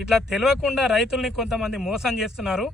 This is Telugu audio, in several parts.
ఇట్లా తెలియకుండా రైతుల్ని కొంతమంది మోసం చేస్తున్నారు.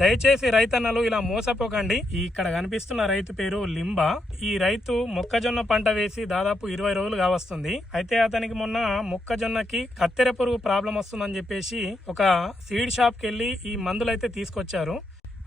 దయచేసి రైతన్నలు ఇలా మోసపోకండి. ఇక్కడ కనిపిస్తున్న రైతు పేరు లింబా. ఈ రైతు మొక్కజొన్న పంట వేసి దాదాపు ఇరవై రోజులు కావస్తుంది. అయితే అతనికి మొన్న మొక్కజొన్నకి కత్తెర పురుగు ప్రాబ్లం వస్తుందని చెప్పేసి ఒక సీడ్ షాప్కి వెళ్ళి ఈ మందులు అయితే తీసుకొచ్చారు.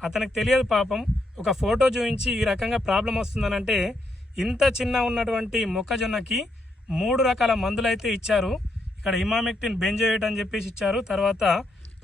అతనికి తెలియదు పాపం. ఒక ఫోటో చూపించి ఈ రకంగా ప్రాబ్లం వస్తుందనంటే ఇంత చిన్న ఉన్నటువంటి మొక్కజొన్నకి మూడు రకాల మందులు అయితే ఇచ్చారు. ఇక్కడ ఇమామెక్టిన్ బెంజోయేట్ అని చెప్పేసి ఇచ్చారు. తర్వాత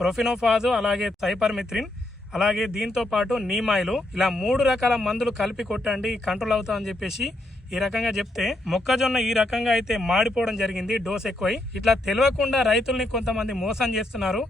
ప్రొఫినోఫాజు అలాగే సైపర్మిత్రిన్ అలాగే దీంతో పాటు నీమాయిలు. ఇలా మూడు రకాల మందులు కలిపి కొట్టండి కంట్రోల్ అవుతా అని చెప్పేసి ఈ రకంగా చెప్తే మొక్కజొన్న ఈ రకంగా అయితే మాడిపోవడం జరిగింది డోస్ ఎక్కువై. ఇట్లా తెలియకుండా రైతుల్ని కొంతమంది మోసం చేస్తున్నారు.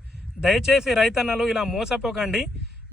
దయచేసి రైతన్నలు ఇలా మోసపోకండి.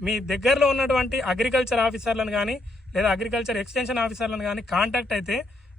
మీ దగ్గరలో ఉన్నటువంటి అగ్రికల్చర్ ఆఫీసర్లను కానీ లేదా అగ్రికల్చర్ ఎక్స్టెన్షన్ ఆఫీసర్లను కానీ కాంటాక్ట్ అయితే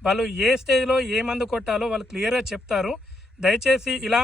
వాళ్ళు ఏ స్టేజ్లో ఏ మందు కొట్టాలో వాళ్ళు క్లియర్గా చెప్తారు. దయచేసి ఇలా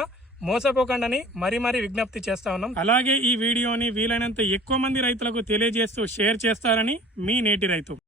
మోసపోకండని మరీ మరీ విజ్ఞప్తి చేస్తా ఉన్నాం. అలాగే ఈ వీడియోని వీలైనంత ఎక్కువ మంది రైతులకు తెలియజేస్తూ షేర్ చేస్తారని మీ నేటి రైతు.